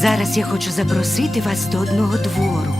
Зараз я хочу запросити вас до одного двору.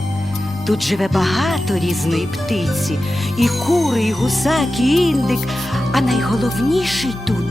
Тут живе багато різної птиці, і кури, і гусак, і індик, а найголовніший тут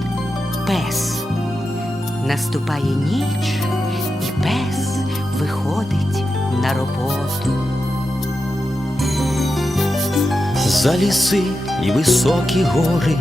пес. Наступає ніч, і пес виходить на роботу. За ліси і високі гори,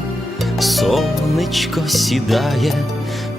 сонечко сідає,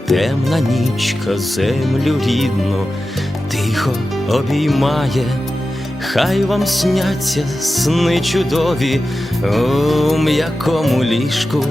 темна нічка землю рідну тихо обіймає. Хай вам сняться сни чудові у м'якому ліжку,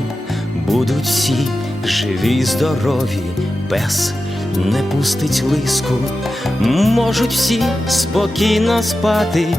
будуть всі живі здорові, пес не пустить лиску, можуть всі спокійно спати,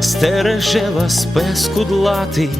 стереже вас пес кудлатий,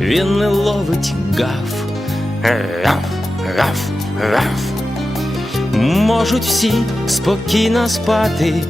він не ловить гав. Гав, гав, гав. Можуть всі спокійно спати,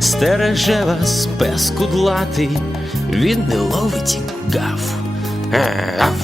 стереже вас пес кудлатий, він не ловить гав. Гав,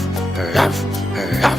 гав, гав.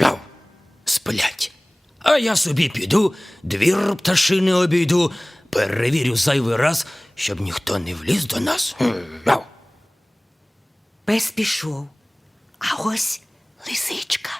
Гав. Сплять. А я собі піду, двір пташини обійду, перевірю зайвий раз, щоб ніхто не вліз до нас. Пес пішов, а ось лисичка.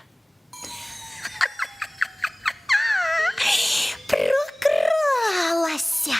Прокралася.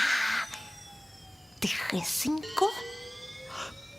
Тихесенько.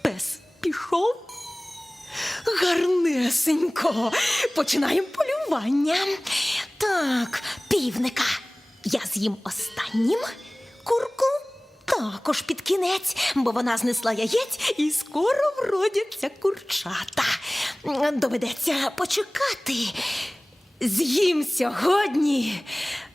Пес пішов. Гарнесенько. Починаємо полювання. Так, півника. Я з'їм останнім. Також під кінець, бо вона знесла яєць і скоро вродяться курчата. Доведеться почекати. З'їм сьогодні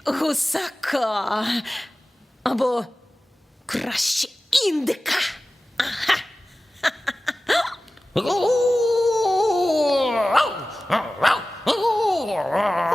гусака. Або краще індика.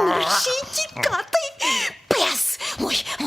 Мерщій тікати. Пес. Ой, ой, ой, ой, ой.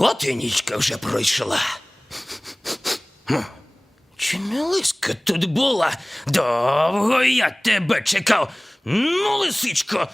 От і нічка вже пройшла. Чи не лиска тут була? Довго я тебе чекав. Ну, лисичко.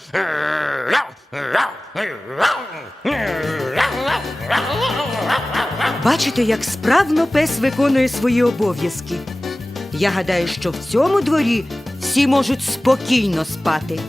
Бачите, як справно пес виконує свої обов'язки. Я гадаю, що в цьому дворі всі можуть спокійно спати.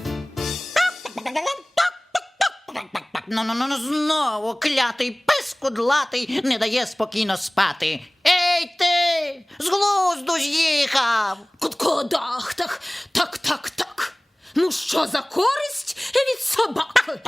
Ну, ну, ну, ну, знову клятий пес кудлатий не дає спокійно спати. Ей ти! З глузду з'їхав! Куткодахтах. Так, так, так. Ну що за користь від собак?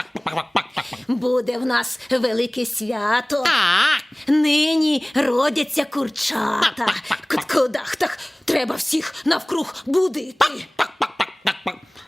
Буде в нас велике свято. Так, Нині родяться курчата. Куткодахтах. Треба всіх навкруг будити.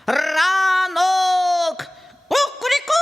ранок! Кукуріку,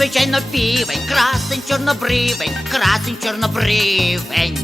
звичайно, півень, красень чорнобривень, красень чорнобривень.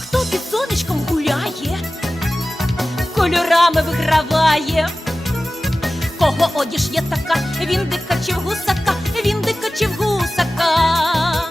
Хто під сонечком гуляє, кольорами виграває. Кого одіж є така, він дика чи в гусака, він дика чи в гусака.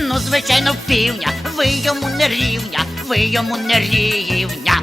Ну, звичайно, півня, ви йому не рівня, ви йому не рівня.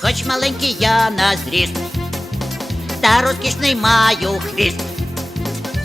Хоч маленький я на зріст, та розкішний маю хвіст.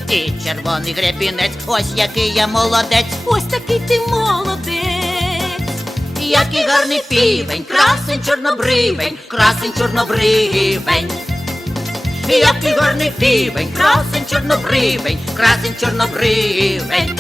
І червоний гребінець, ось який я молодець, Ось такий ти молодець. який гарний півень, красень чорнобривень, красень чорнобривень. Який гарний півень, красень чорнобривень, красень чорнобривень.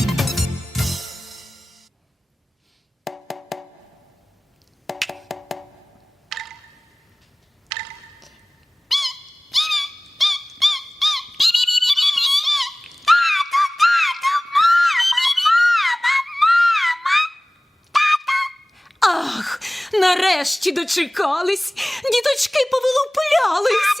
Нарешті дочекались, діточки повилуплялись.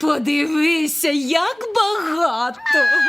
Подивися, як багато.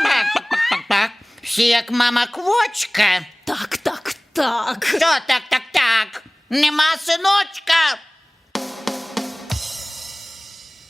Так, так, так, так, так. Всі як мама квочка. Так, так, так. Що так, так, так? Нема синочка.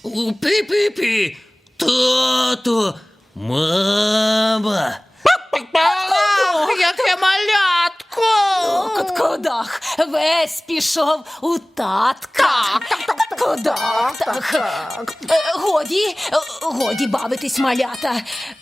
У пі-пі-пі. Тато, мама. Ах, яке малятко. Коткодах весь пішов у татка. Коткодах. Е, Годі, е, годі бавитись, малята.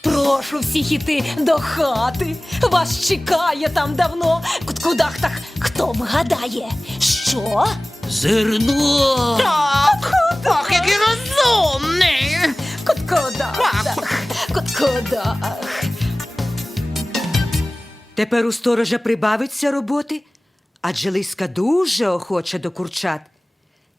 Прошу всіх іти до хати. Вас чекає там давно. Коткодах, так хто вгадає? Що? Зерно. Так, ах, який розумний. Коткодах, так. Тепер у сторожа прибавиться роботи, адже лиска дуже охоче до курчат.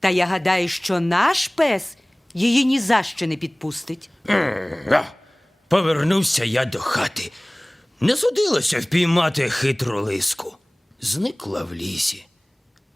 Та я гадаю, що наш пес її ні за що не підпустить. Повернувся я до хати. Не судилося впіймати хитру лиску. Зникла в лісі.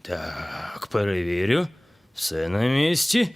Так, перевірю, все на місці.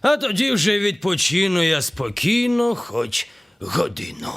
А тоді вже відпочину я спокійно, хоч годину.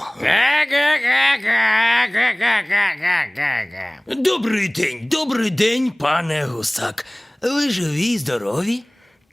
Добрий день, добрий день, пане гусак. Ви живі й здорові?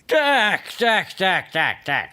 Так, так, так, так, так.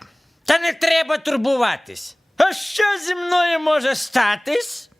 Та не треба турбуватись. А що зі мною може статись?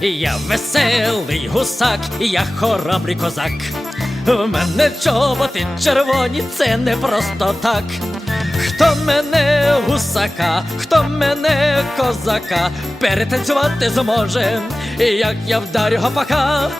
Я веселий гусак, я хоробрий козак. У мене чоботи червоні, це не просто так. Хто мене гусака, хто мене козака, перетанцювати зможе, як я вдарю гопака.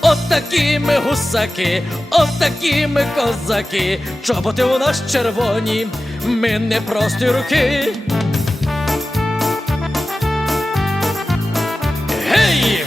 От такі ми гусаки, от такі ми козаки, чоботи у нас червоні, ми не прості руки. Гей!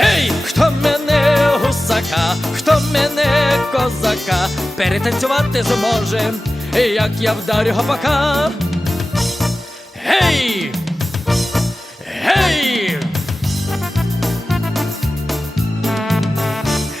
Гей! Хто мене гусака, хто мене козака, перетанцювати зможе, як я вдарю гопака. Гей! Гей!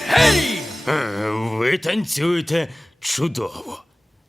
Гей! Ви танцюєте чудово.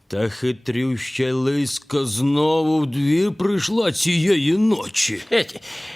Та хитрюща лиска знову в двір прийшла цієї ночі.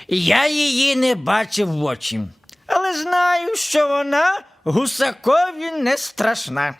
Я її не бачив в очі, але знаю, що вона гусакові не страшна.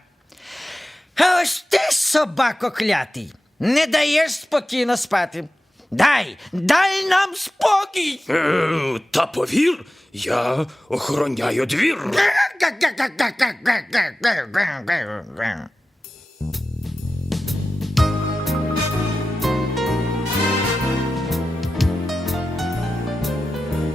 А ось ти, собако клятий, не даєш спокійно спати. Дай, дай нам спокій. Е, та повір, я охороняю двір.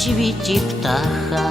Світі птаха,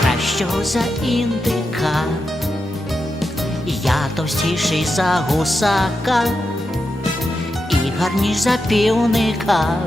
кращого за індика, я товстіший за гусака і гарніш за півника,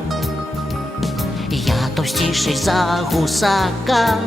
я товстіший за гусака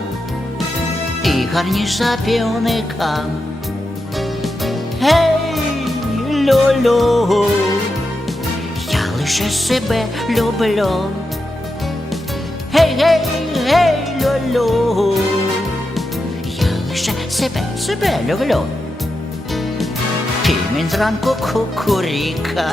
і гарніш за півника. Гей, лю-лю, я лише себе люблю. Гей, гей, гей, лю-лю. Я лише себе, себе люблю. Півень зранку кукуріка,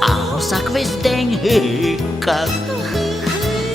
а гусак весь день гика.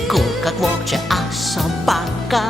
Курка квокче, а собака,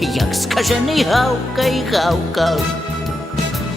як скажений гавкай, гавкав.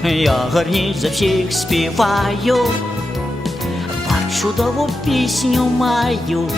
Я гарніше за всіх співаю, бо чудову пісню маю.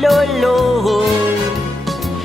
Гей, лю-лю,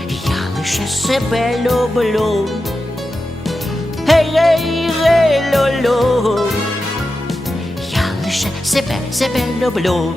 я лише себе люблю. Гей, гей, гей, я лише себе, себе люблю.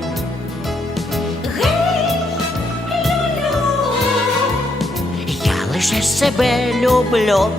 Я лише себе люблю.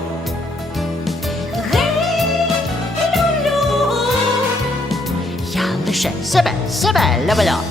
Лише себе, себе люблю.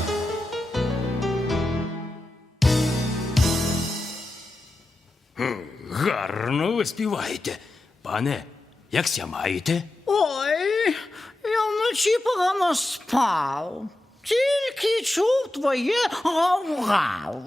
Гарно ви співаєте. Пане, якся маєте? Ой, я вночі погано спав. тільки чув твоє гав-гав.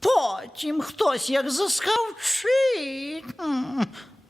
Потім хтось як заскавчить.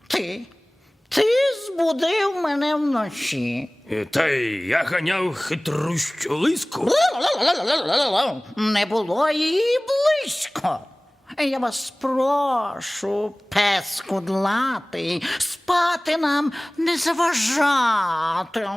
Ти, ти збудив мене вночі. Та й я ганяв хитрущу лиску. Не було її близько. Я вас прошу, пес кудлатий, спати нам не заважати.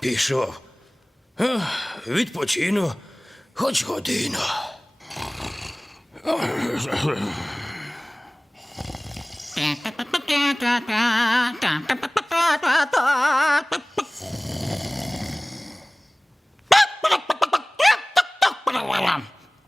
Пішов. Ех, Відпочину хоч годину.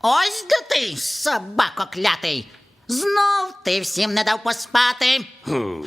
Ось де ти, собако клятий. Знов ти всім не дав поспати.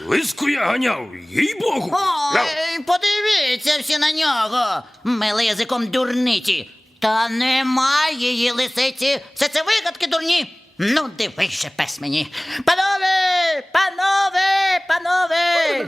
Лиску я ганяв, їй богу. Ой, подивіться всі на нього. Мили язиком дурниці. Та немає її лисиці. Все це вигадки дурні. Ну, дивись же, пес мені. Панове! Панове! Панове!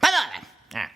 Панове!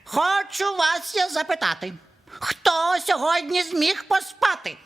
Хочу вас я запитати. Хто сьогодні зміг поспати?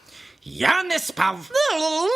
Я не спав. Ну,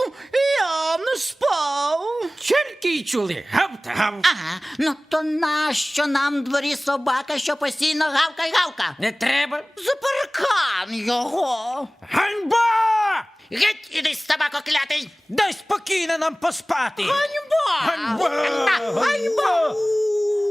я не спав. Тільки й чули гав та гав. Ага, ну то нащо нам в дворі собака, що постійно гавка й гавка? Не треба. Запаркан його. Ганьба! Геть іди, собако клятий! Дай спокійно нам поспати. Ганьба! Ганьба! Ганьба! Ганьба!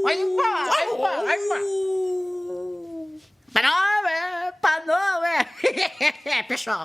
Ганьба! Ганьба! Ганьба! Панове, панове, Хе-хе-хе, пішов,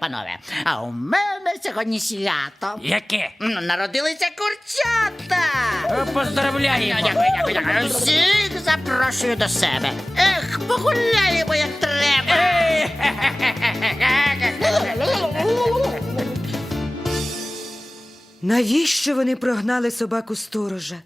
панове. А у мене сьогодні свято. Яке? Ну, Народилися курчата. Поздравляємо. Дякую, дякую, дякую. Всіх запрошую до себе. Ех, погуляємо як треба. Навіщо вони прогнали собаку сторожа?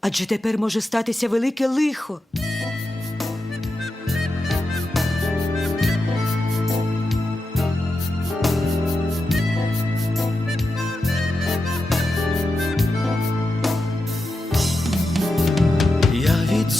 Адже тепер може статися велике лихо.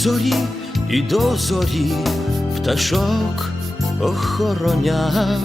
Зорі і до зорі пташок охороняв,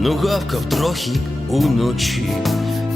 ну гавкав трохи уночі,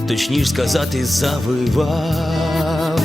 точніш сказати, завивав.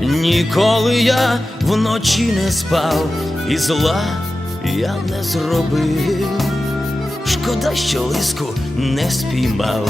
Ніколи я вночі не спав, і зла я не зробив. Шкода, що лиску не спіймав,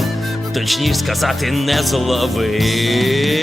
точніше сказати, не зловив.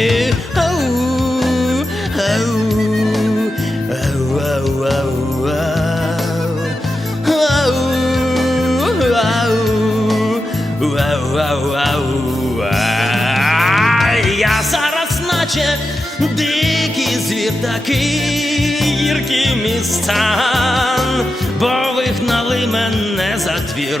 Звір такий гіркий містан, бо вигнали мене за двір,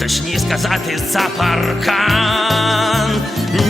точніше сказати, за паркан.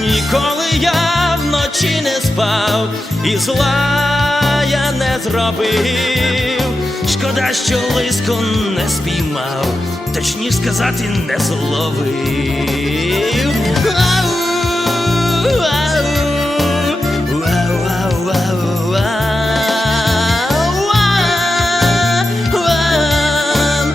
Ніколи я вночі не спав, і зла я не зробив. Шкода, що лиску не спіймав, точніше сказати, не зловив.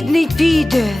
Бідний, піде?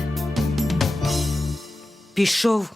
Пішов.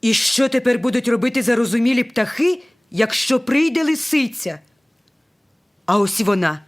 І що тепер будуть робити зарозумілі птахи, якщо прийде лисиця? А ось вона.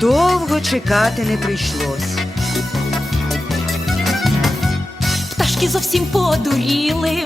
Довго чекати не прийшлось. Пташки зовсім подуріли,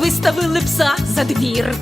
виставили пса за двір.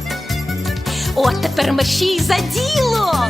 От тепер мерщій за діло.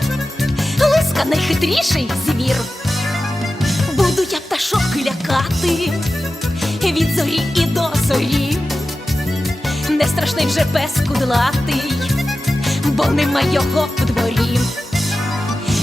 Лиска найхитріший звір. Буду я пташок лякати від зорі і до зорі. Не страшний вже пес кудлатий, бо нема його в дворі.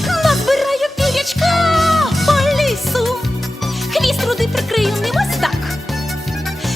Назбираю пірячка по лісу, хвіст руди прикрию ним ось так.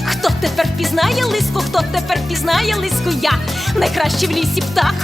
Хто тепер впізнає лиску, хто тепер впізнає лиску? Я найкращий в лісі птах.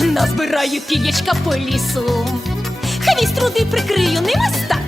назбираю пір'ячка по лісу. Хвіст руди прикрию, не ось так.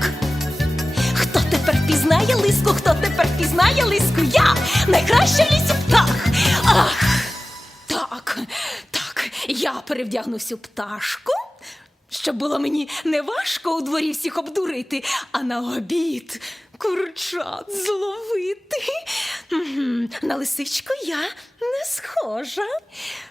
Впізнає лиску? Хто тепер впізнає лиску? Я найкраща в лісі птах. Ах, так, так, я перевдягнуся пташку, щоб було мені не важко у дворі всіх обдурити, а на обід курчат зловити. На лисичку я не схожа.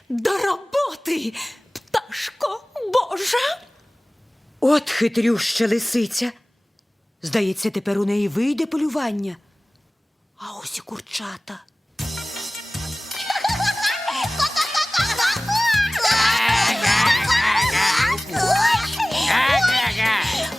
До роботи, пташко Божа. От хитрюща лисиця. Здається, тепер у неї вийде полювання. А ось і курчата.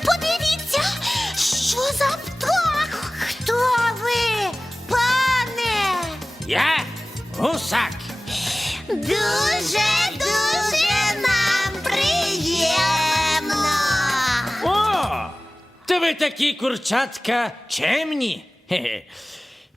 Подивіться, що за птах. Хто ви, пане? Я гусак. Дуже, дуже То ви такі курчатка чемні. Хе-хе.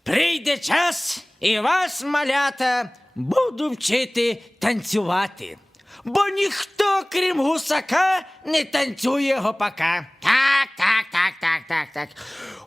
Прийде час, і вас, малята, буду вчити танцювати. Бо ніхто, крім гусака, не танцює гопака. Так, так, так, так, так, так.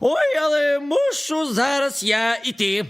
Ой, але мушу зараз я іти.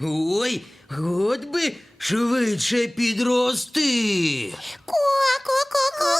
Ой, от би швидше підрости.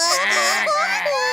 Подивіться,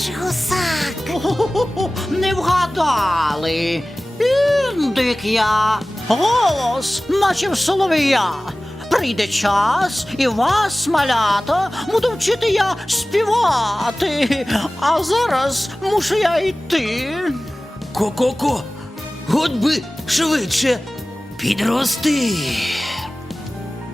теж гусак? О, Не вгадали. Індик я. Голос, наче в солов'я. Прийде час, і вас, малята, буду вчити я співати. А зараз мушу я йти. Ко-ко-ко, от би швидше підрости.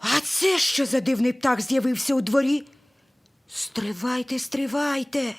А це що за дивний птах з'явився у дворі? Стривайте, стривайте.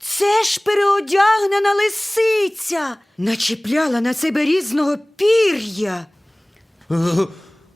Це ж переодягнена лисиця, начіпляла на себе різного пір'я.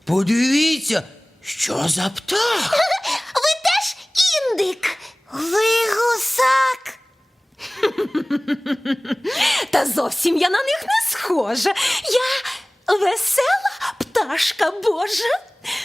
Подивіться, що за птах. Ви теж індик? Ви гусак? Та зовсім я на них не схожа. Я весела пташка Божа.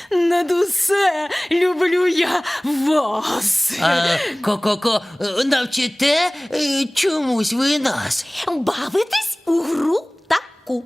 Над усе люблю я вас. А, ко-ко-ко, навчите е, чомусь ви нас. Бавитись у гру таку.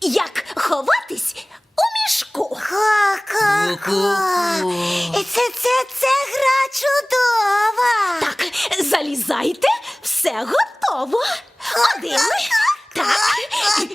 Як ховатись у мішку. Ко-ко-ко. Це, це, це гра чудова. Так, залізайте, все готово. Один, так,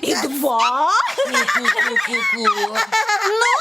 і два. Ну,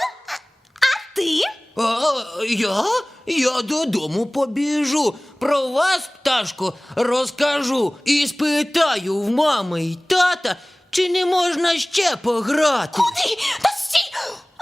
а ти? А, я? Я додому побіжу. Про вас, пташко, розкажу і спитаю в мами й тата, чи не можна ще пограти. Ти, та стій!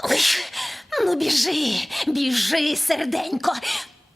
Ой, ну біжи, біжи, серденько.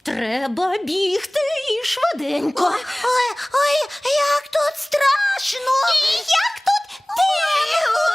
Треба бігти і швиденько. Ой, ой, як тут страшно. І як тут темно.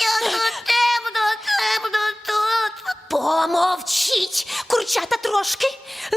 Як тут темно, темно тут. Помовчіть, курчата трошки.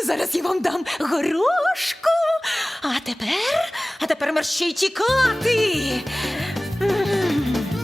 Зараз я вам дам горошку. А тепер, а тепер мерщій тікати.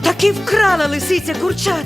Таки вкрала лисиця курчат.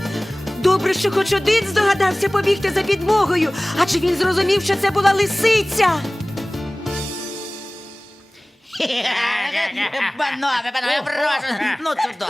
Добре, що хоч один здогадався побігти за підмогою, адже він зрозумів, що це була лисиця. Панове, панове, прошу. Ну, туди.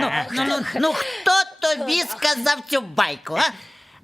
Ну, ну, ну, ну, хто тобі сказав цю байку, а?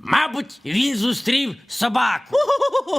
Мабуть, він зустрів собаку.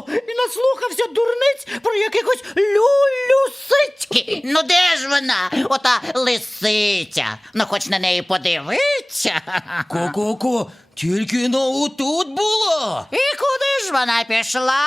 І наслухався дурниць про якихось люлюсички. Ну де ж вона, ота лисиця? Ну хоч на неї подивиться. Ко-ко-ко, тільки на отут була. І куди ж вона пішла?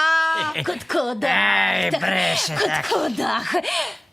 Куткудах. Ай, бреше так. Куткудах.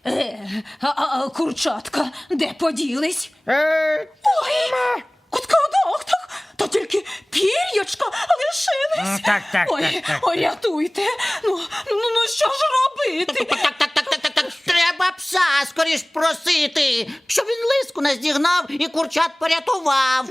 Е, а, а, а курчатка, де поділись? Е, Ой, куткудах, так, та тільки пір'ячка лишились. М, так, так, Ой, так, так. ой, рятуйте. Ну, ну, ну, ну що ж робити? Так, так, так, так, так, так. Треба пса скоріш просити, щоб він лиску наздігнав і курчат порятував.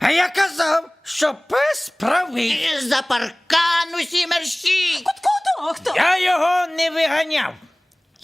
А я казав, що пес правий. За паркан усі мерщій. Куди? Хто? Я його не виганяв.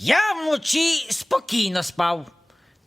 Я вночі спокійно спав.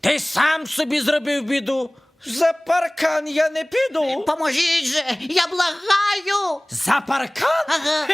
Ти сам собі зробив біду. За паркан я не піду. Поможіть же, я благаю. За паркан? Ага.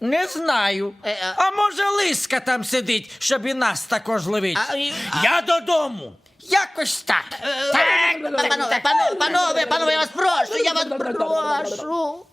Не знаю. Е, а- А може лиска там сидить, щоб і нас також ловить. А, і- Я додому. Якось так. Панове, панове, панове, панове, я вас прошу, я вас прошу.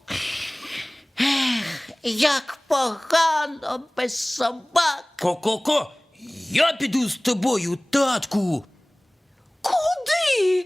Як погано без собак. Ко-ко-ко, я піду з тобою, татку. Куди?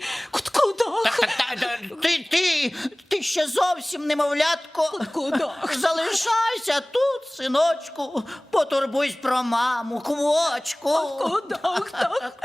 Та- Ти, ти, ти ще зовсім немовлятко. Куди? Залишайся тут, синочку. Потурбуйся про маму, квочку. Куди? Так, так,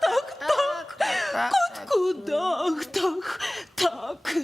так, так, так. Куди? Так, так.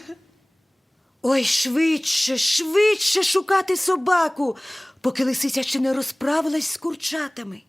Ой, швидше, швидше шукати собаку, поки лисиця ще не розправилась з курчатами.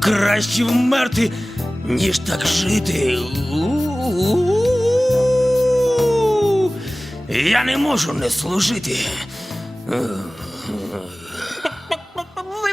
Краще вмерти, ніж так жити. Я не можу не служити. Ви,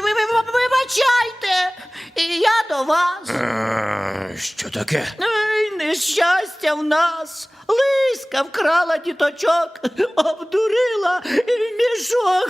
ви, ви, ви- вибачайте, і я до вас. А, що таке? Ей, нещастя в нас. Лиска вкрала діточок, обдурила і в мішок.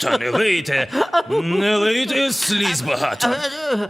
Та не лийте, не лийте сліз багато.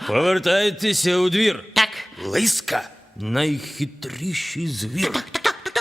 Повертайтеся у двір. Так. Лиска найхитріший звір.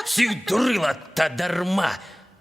Всіх дурила та дарма.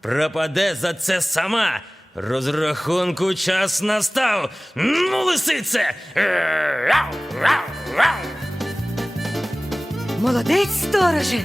Пропаде за це сама. Розрахунку час настав. Ну, лисице! Молодець, стороже,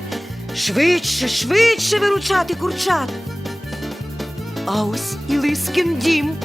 швидше, швидше виручати курчат. А ось і лискін дім.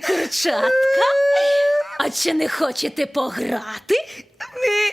Курчатка. А чи не хочете пограти? Ми,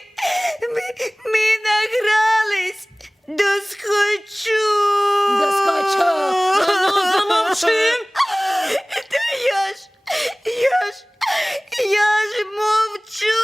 ми, ми награлись до схочу. Доскочу. Ну, замовчи. Та я ж, я ж, я ж мовчу.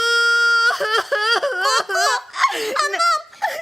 А нам,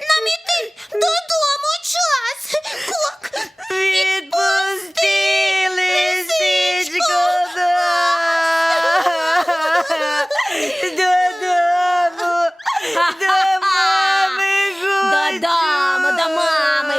нам іти додому час. Кок. Відпусти, лисичко, додому, до мами Додому, до мами.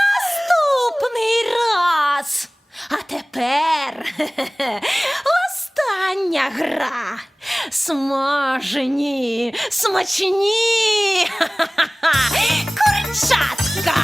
Наступний раз. А тепер остання гра. Смажені, смачні. Курчатка.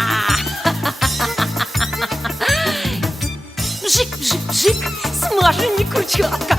Вжик, смажені курчатка.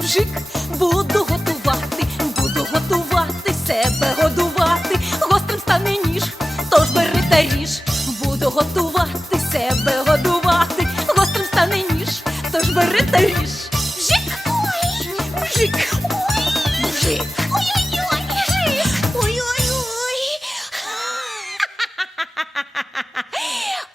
Вжик. Буду готувати, буду готувати, себе годувати. Гострим стане ніж, тож бери та ріж. Буду готувати,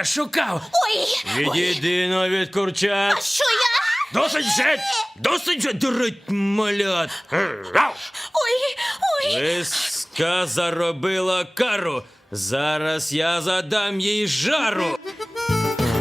тебе шукав. Ой, Відійди но від курчат. що я? Досить вже! Досить вже дурить малят! Ой, ой. Лиска заробила кару. Зараз я задам їй жару.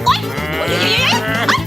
Ой, ой-ой-ой.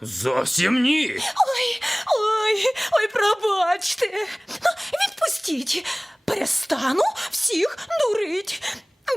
Зовсім ні. Ой, ой, ой, пробачте. Ну, Відпустіть. Перестану всіх дурить.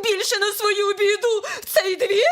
Більше на свою біду в цей двір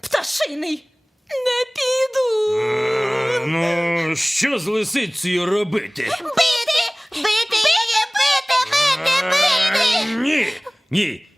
пташиний не піду. Е, Ну, що з лисицею робити? Бити, бити її, бити, бити, бити. Ні, ні,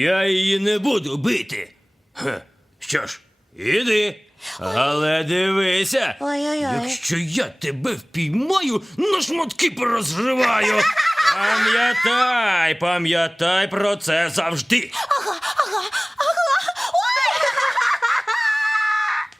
я її не буду бити. Ха, Що ж, іди. Але дивися, Ой-ой-ой. якщо я тебе впіймаю, на шматки порозриваю. Пам'ятай, пам'ятай про це завжди.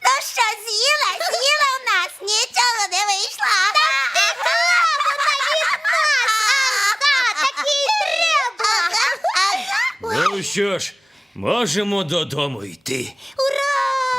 Ну що, з'їла, з'їла в нас, нічого не вийшло. Так треба. Ну що ж, можемо додому йти. Ура!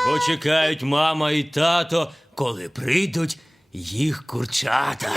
Бо чекають мама і тато, коли прийдуть їх курчата.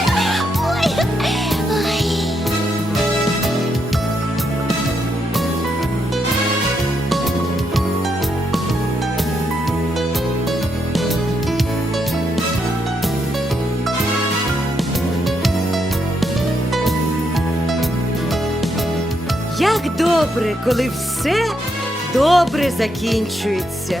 Закінчується.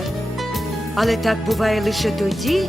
Але так буває лише тоді,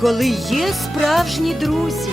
коли є справжні друзі.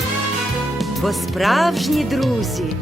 Бо справжні друзі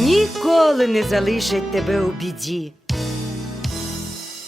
ніколи не залишать тебе у біді.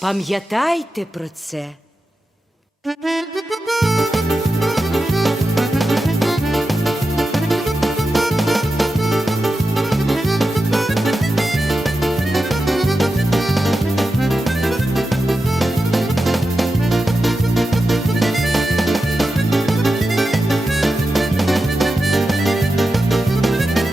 Пам'ятайте про це.